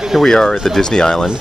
Here we are at the Disney Island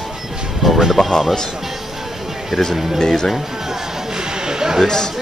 over in the Bahamas. It is amazing. This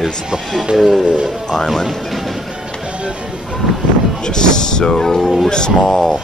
is the whole island. Just so small.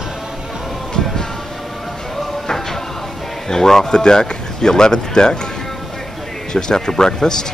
And we're off the deck, the 11th deck, just after breakfast.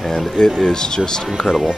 And it is just incredible.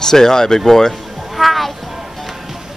Say hi, big boy. Hi.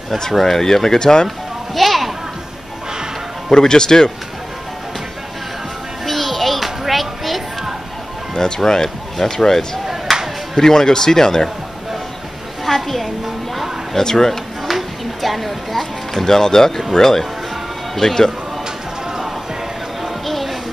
That's right. Are you having a good time? Yeah. What did we just do? We ate breakfast. That's right. That's right. Who do you want to go see down there? Papi and Luna. That's right. And Donald Duck. And Donald Duck? Really? You think? Yeah. Du- And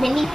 Minnie.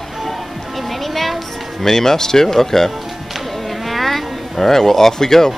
And Minnie Mouse. Minnie Mouse too? Okay. And All right. Well, off we go.